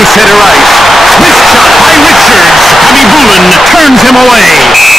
Center ice. Wrist shot by Richards. Khabibulin turns him away.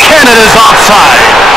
Canada's offside.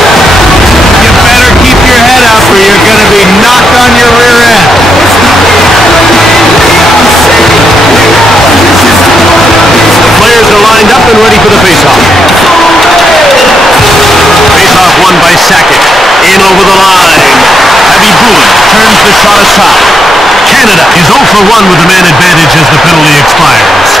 Is 0 for 1 with the man advantage as the penalty expires.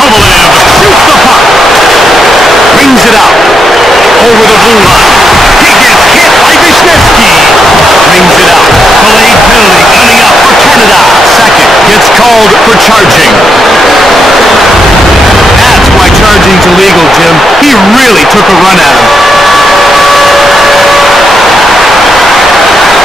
Kovalev shoots the puck. Brings it out. Over the blue line. He gets hit by Vishnevsky. Brings it out. Delayed penalty coming up for Canada. Sakic gets called for charging. That's why charging's illegal, Jim. He really took a run at him.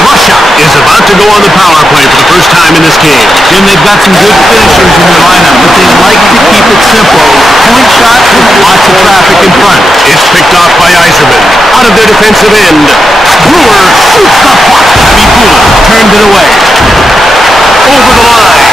Russia is about to go on the power in this game. Jim, they've got some good finishers in their lineup, but they like to keep it simple. Point shots with lots of traffic in front. It's picked off by Yzerman. Out of their defensive end. Brewer shoots the puck. Pula turned it away. Over the line.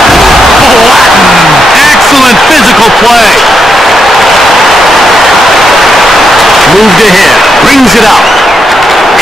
Excellent physical play. Moved ahead. Brings it out.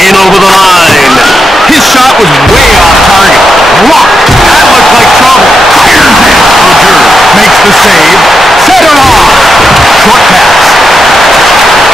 In over the line. His shot was way off target. Blocked. That looked like trouble. Fires it. Roger makes the save. It off. Short pass.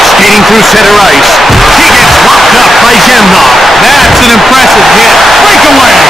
Skating through center ice. He gets rocked up by Zhamnov. That's an impressive hit. Breakaway.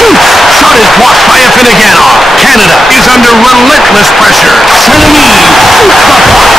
Shot is blocked by Afinogenov. Canada is under relentless pressure. Chenemy the.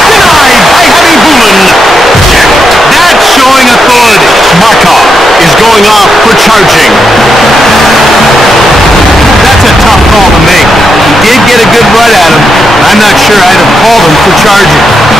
Denied by Heavy. Checked. That's showing authority. Markov is going off for charging. That's a tough call to make. He did get a good run at him, I'm not sure I'd have called him for charging.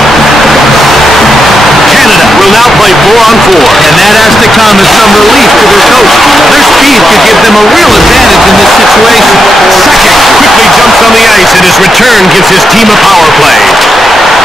Will now play four on four. And that has to come as some relief to their coach. Their speed could give them a real advantage in this situation. Sakic quickly jumps on the ice and his return gives his team a power play.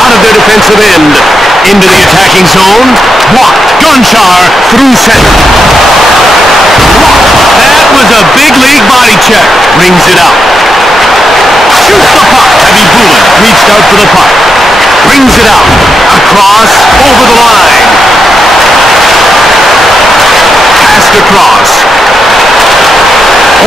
Out of their defensive end, into the attacking zone. Blocked. Gonchar through center. That was a big league body check. Rings it out. Shoots the puck. Khabibulin reached out for the puck. Brings it out. Across. Over the line. Passed across.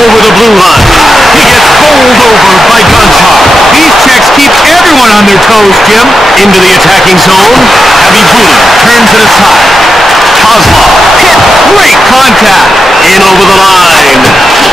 Over the blue line. He gets bowled over by Gonchar. These checks keep everyone on their toes, Jim. Into the attacking zone. Heavy Bulin turns it aside. Kozlov hit. Great contact. In over the line.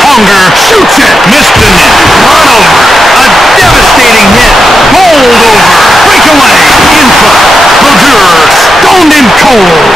Hunger shoots it. Missed the net. Run over. A devastating hit. Bowled over. Breakaway. In front. Brodeur stoned him cold.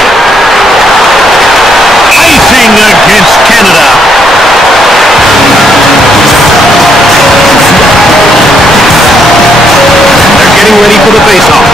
Icing against Canada. They're getting ready for the faceoff.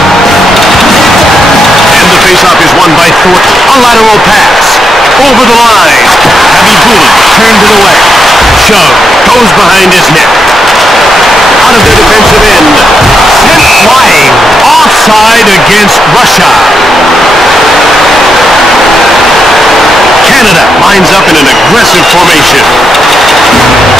And the faceoff is won by Thornton. A lateral pass. Over the line. Khabibulin turned it away. Shove. Goes behind his net. Out of their defensive end. Sent flying. Offside against Russia. Canada lines up in an aggressive formation.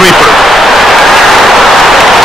Draper.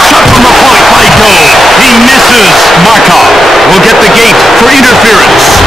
Shot from the point by Doe. He misses. Markov will get the gate for interference.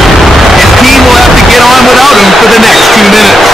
His team will have to get on without him for the next two minutes.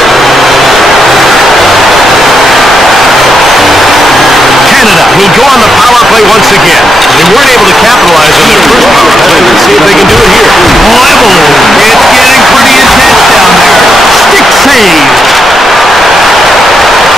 Canada will go on the power play once again. They weren't able to capitalize on their first power play. Let's see if they can do it here. Level. It's getting pretty intense down there. Stick save.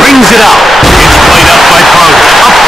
Brings it out.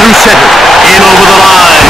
Through center. In over the line.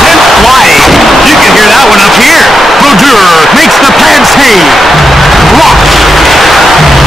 Sent flying. You can hear that one up here. Brodeur makes the pad save. Blocked.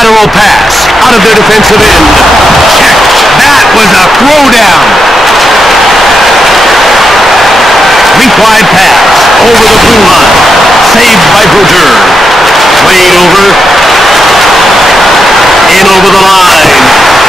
Lateral pass. Out of their defensive end. Checked. That was a throwdown. Weak wide pass. Over the blue line. Saved by Brodeur. Played over. In over the line.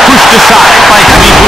Pushed aside by Bulin.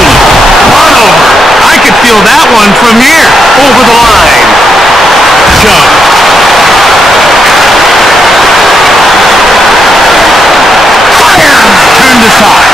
Run. I could feel that one from here. Over the line. Shove. Fires. Turned aside.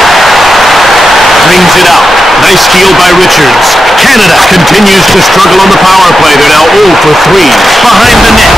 Brings it out. Nice steal by Richards. Canada continues to struggle on the power play. They're now 0 for 3. Behind the net.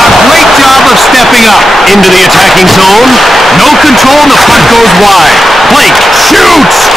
A great job of stepping up. Into the attacking zone. No control and the puck goes wide. Blake shoots.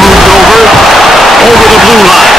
Moved over. Over the blue line.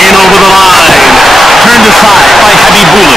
In over the line. Turned aside by Heavy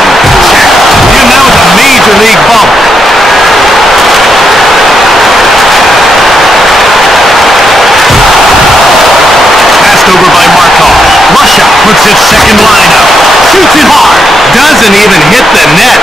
Doesn't even hit the net.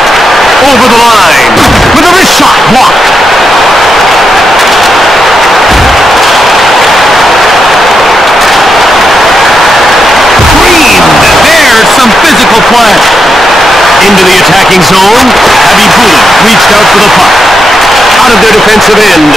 Over the line. With a wrist shot. Blocked. Green. There's some physical play. Into the attacking zone. Khabibulin reached out for the puck. Out of their defensive end.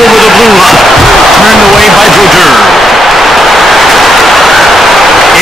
Over the blue line. Turned away by Brodeur.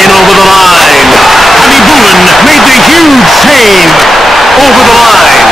In over the line. Huge. Over the line.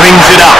Brings it up.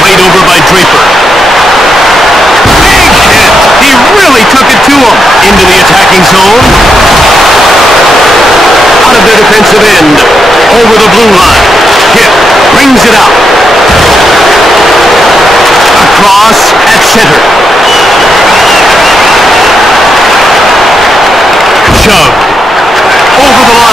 Played over by Draper. Big hit! He really took it to him. Into the attacking zone. Out of their defensive end. Over the blue line.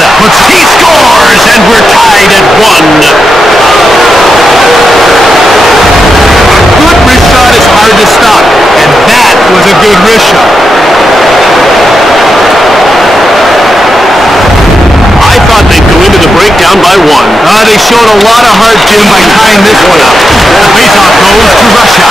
But he scores, and we're tied at one. Good wrist shot is hard to stop, and that was a good wrist shot. I thought they'd go into the breakdown by one. Uh, they showed a lot of heart, Jim, by tying this one up. Faceoff goes to Russia.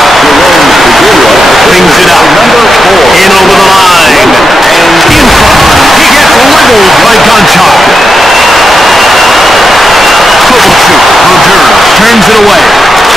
Brings it up. In over the line. In front. He gets leveled by Gonchar. Turns it away.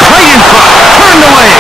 Right in front. Turned away.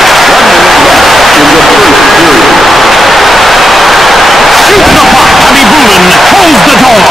Shoots the puck. Khabibulin holds the door.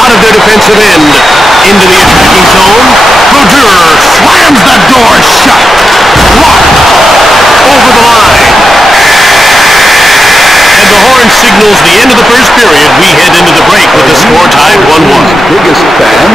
Out of their defensive end. Into the attacking zone. Brodeur slams the door shut. And the horn signals the end of the first period. We head into the break with the score tied 1-1. Biggest fan?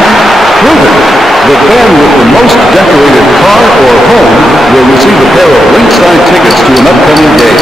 Proven. The fan with the most decorated car or home will receive a pair of ringside tickets to an upcoming game.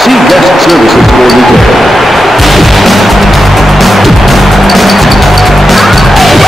See guest services for details.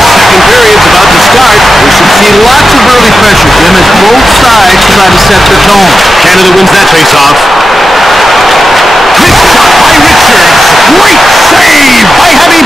Second period's about to start. We should see lots of early pressure, Jim, as both sides try to set the tone. Canada wins that faceoff.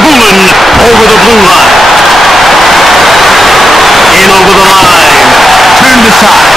By over the blue line. In over the line. Turned aside.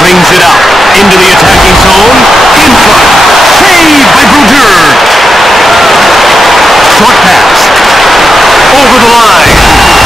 Brings it up. Into the attacking zone. In front. Saved by Brodeur. Short pass. Over the line.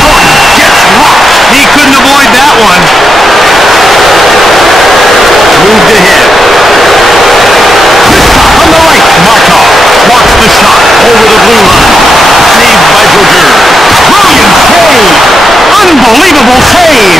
Thornton gets rocked. He couldn't avoid that one. Moved ahead. Shot on the right. Markov blocks the shot over the blue line. By Brilliant save. Unbelievable save.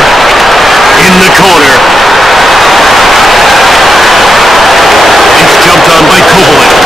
In the corner. It's jumped on by Kovalev.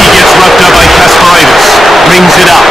He gets roughed up by Kasparaitis. Brings it up.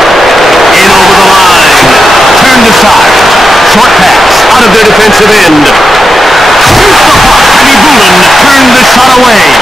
In over the line. Turned aside. Short pass. Out of their defensive end. Shoots the puck. Khabibulin turned the shot away.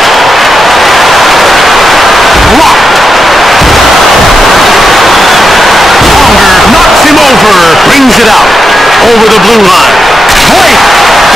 Over the blue line. Wait!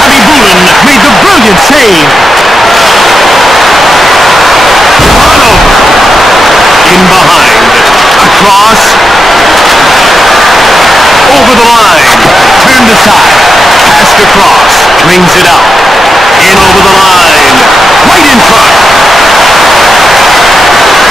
Khabibulin made the brilliant save. Run. In behind. Across. Over the line. Turned aside. Passed across. Brings it up. In over the line. Right in front.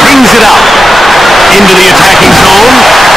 Brings it up. Into the attacking zone.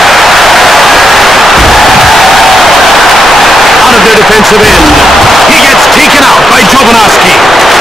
He gets taken out by Jovanovski.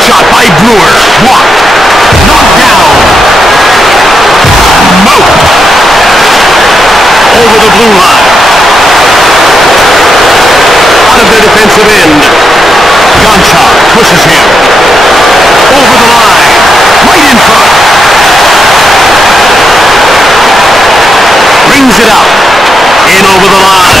In over the line.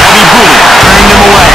Khabibulin turned him away.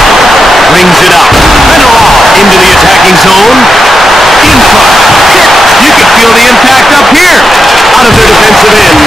Brings it out. Fedorov into the attacking zone. In front. You can feel the impact up here. Out of their defensive end.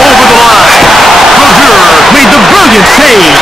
Over the line. Brodeur made the brilliant save.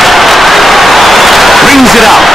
Brings it out.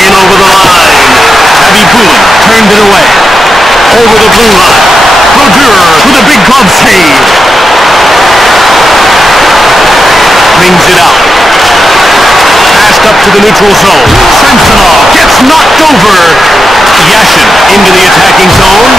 In over the line. Khabibulin turned it away. Over the blue line. Brodeur with a big glove save. Brings it out. Passed up to the neutral zone. Samsonov gets knocked over. Yashin into the attacking zone.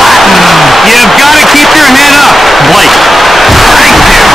Latin. You've got to keep your head up. White. Thank him.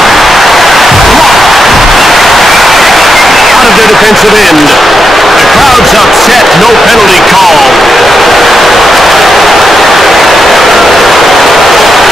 Out of their defensive end. The crowd's upset. No penalty call.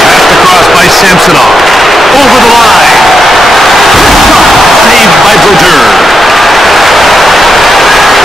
Passed across by Samsonov. Over the line. By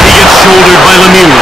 He gets shouldered by Lemieux.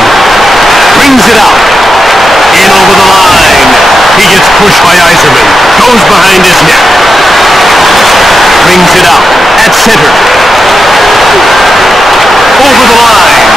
Brings it out. In over the line. He gets pushed by Yzerman. Goes behind his net. Brings it out. At center. Over the line.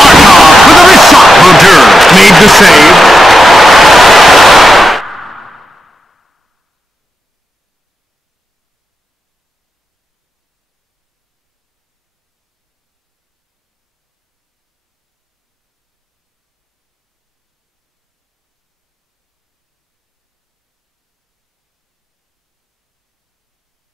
Markov with a wrist shot. Brodeur made the save.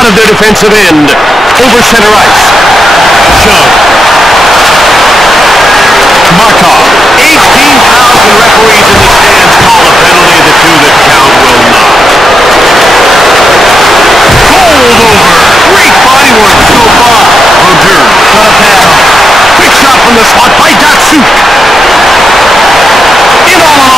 out of their defensive end. Over center ice.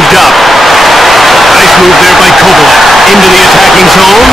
Moved up. Nice move there by Kovalev. Into the attacking zone.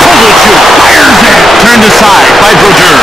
Kovalchuk fires it. Turned aside by Brodeur.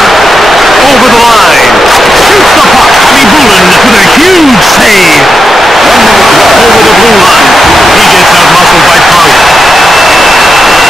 Over the line. Shoots the puck. Bulin with a huge save. Over the blue line. He gets out-muscled by Poirier.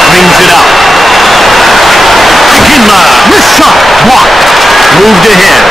Brings it out. Kinma, wrist shot, blocked. Moved ahead.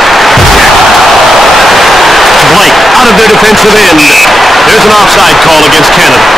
White, out of their defensive end. There's an offside call against Canada.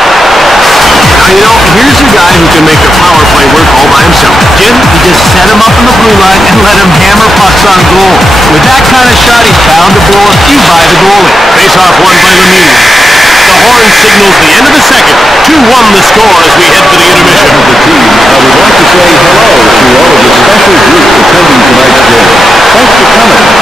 Now, you know, here's a guy who can make a power play work all by himself. Jim, he just set him up in the blue line and let him hammer pucks on goal. With that kind of shot, he's bound to blow a few by the goalie. Face-off won by Lemieux. The horn signals the end of the second. 2-1 the score as we head for the intermission. of the team, uh, I would like to say hello to all of the special groups attending tonight's game. Thanks for coming.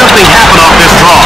Something happen off this draw.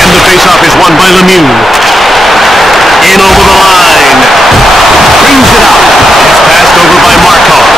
And the faceoff is won by Lemieux. In over the line. Brings it out. It's passed over by Markov.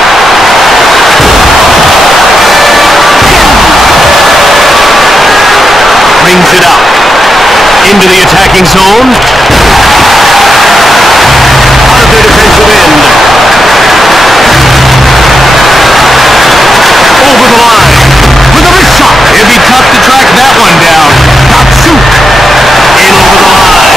Brings it out. Into the attacking zone.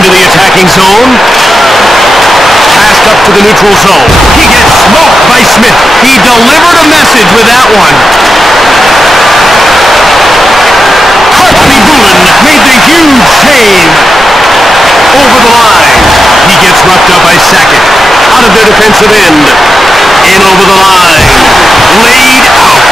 Into the attacking zone. Passed up to the neutral zone. He gets smoked by Smith. He delivered a message with that one. Khabibulin made the huge save over the line. He gets roughed up by Sakic. Out of their defensive end. In over the line. Laid out.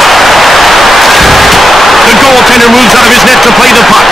The goaltender moves out of his net to play the puck.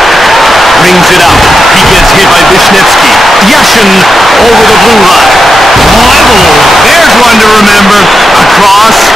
Brings it out. He gets hit by Vishnevsky. Yashin over the blue line. Level. There's one to remember. Across.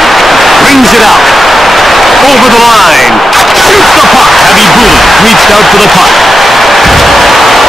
Brings it out. Over the line. Shoots the puck. Khabibulin reached out for the puck.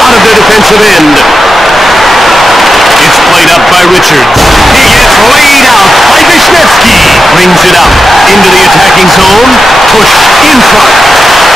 Out of their defensive end. It's played up by Richards. He gets laid out by Vishnevsky. Brings it up into the attacking zone. Pushed in front.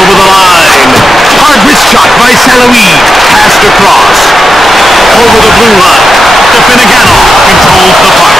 Over the line. Hard wrist shot by Saint-Louis. Passed across. Over the blue line. the Definiganov controls the puck.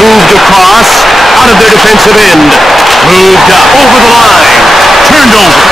Moved across. Out of their defensive end. Moved up. Over the line. Turned over.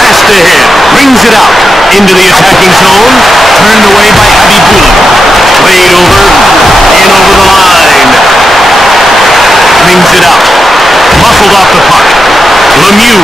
Passed ahead. Brings it out. Into the attacking zone. Turned away by Abby Bullen. Played over. In over the line. Brings it out. Muscled off the puck. Lemieux.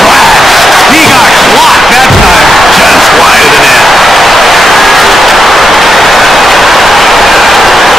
Flash. He got clocked that time. Just wide of the net.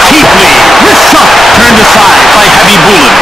Keithley. Wrist shot. Turned aside by Abby Bullen.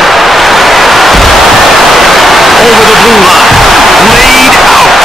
Over the blue line. Laid out.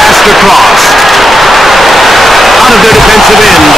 Passed across. Out of their defensive end.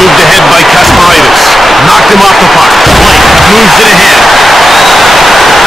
Moved ahead by Kasparaitis. Knocked him off the puck. Blake moves it ahead.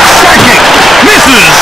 Second. Misses.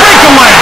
Breakaway.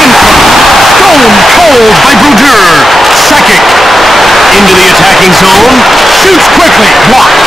In front. Stone cold by Brodeur. Second. Into the attacking zone. Shoots quickly. Blocked.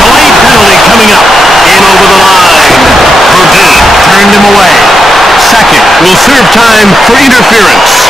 Delayed penalty coming up. In over the line. Brodeur turned him away. Second will serve time for interference.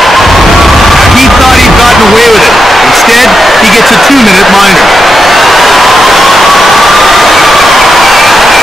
He thought he'd gotten away with it. Instead, he gets a two-minute minor.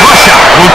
Russia will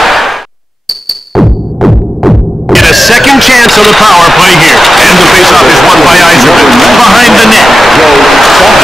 get a second chance on the power play here. And the faceoff is won by Yzerman. Behind the net.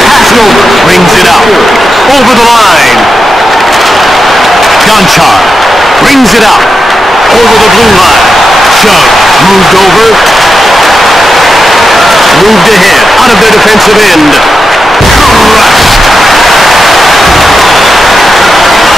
Passed over. Brings it out. Over the line. Gonchar brings it out. Over the blue line. Shove. Moved over. Moved ahead. Out of their defensive end. Crushed.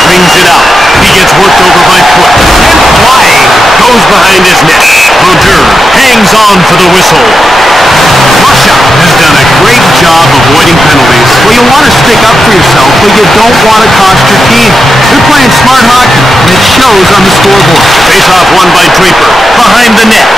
Brings it out. He gets worked over by Foote. And flying. Goes behind his net. Brodeur hangs on for the whistle. Russia has done a great job avoiding penalties. Well, you want to stick up for yourself, but you don't want to cost your team. They're playing smart hockey, and it shows on the scoreboard. Face-off won by Draper. Behind the net.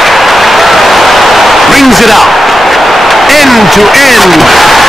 Brings it out. End to end.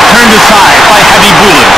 Turned aside by Khabibulin.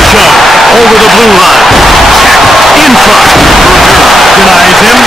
Shove over the blue line. In front. Denies him.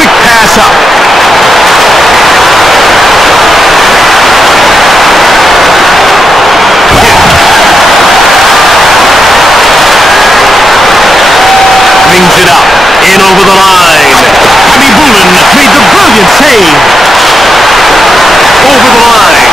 Quick pass up. Brings it up. In over the line. Khabibulin made the brilliant save. Over the line.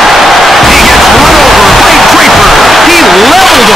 He gets run over by Draper. He leveled him.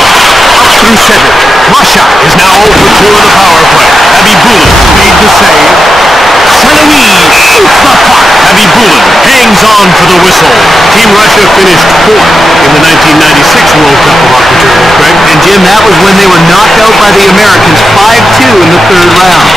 Up through center. Russia is now over 2 on the power On for the whistle. Team Russia finished fourth in the 1996 World Cup of Hockey Tournament, Greg. And Jim, that was when they were knocked out by the Americans 5-2 in the third round.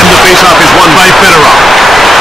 And the faceoff is won by Fedorov.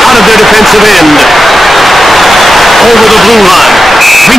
Out of their defensive end. Over the blue line.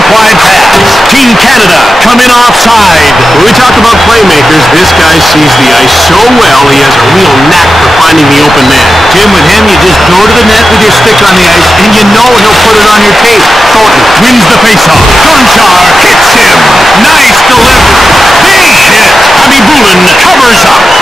Wide pass. Team Canada come in offside. When we talk about playmakers, this guy sees the ice so well, he has a real knack for finding the open man. Jim, with him, you just go to the net with your stick on the ice, and you know he'll put it on your tape. Thornton wins the faceoff. Gonchar hits him. Nice delivery. Big hit. Khabibulin covers up.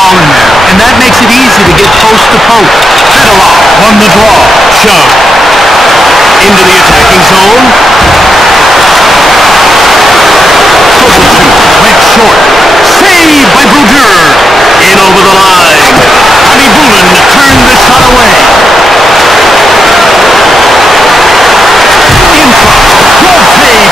Tall and that makes it easy to get post to post. Fedorov won the draw. Shove. Into the attacking zone. Kovalchuk went short. Saved by Brodeur. In over the line.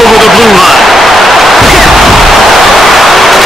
Over the blue line.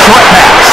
Short pass.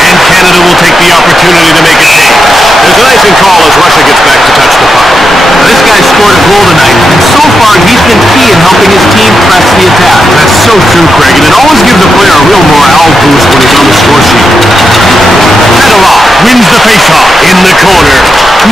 And Canada will take the opportunity to make a change. There's an icing call as Russia gets back to touch the puck. This guy scored a goal tonight, and so far he's been key in helping his team press the attack. That's so true, Craig, and it always gives a player a real morale boost when he's on the score sheet. Fedorov wins the faceoff in the corner.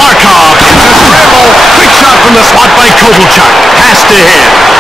Markov into scramble. Quick shot from the slot by Kovalchuk. Pass to him.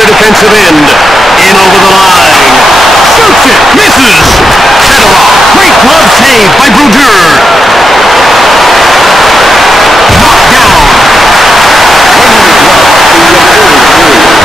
Their defensive end. In over the line. Shoots it. Misses. Fedorov. Great glove save by. Knocked down.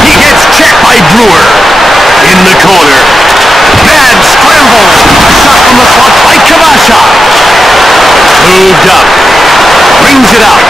He gets checked by Brewer. In the corner. Bad scramble. A shot from the slot by Kavasha. Moved up. Brings it out.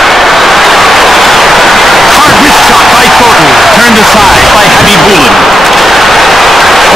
Hard wrist shot by Thornton. Turned aside by Khabibulin.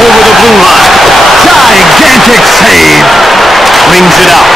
Over the blue line. Gigantic save. Brings it out.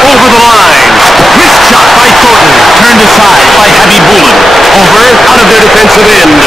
Over the line. Wrist shot by Thornton. Turned aside by Khabibulin. Over, out of their defensive end.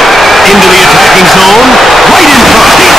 Into the attacking zone. Right in front.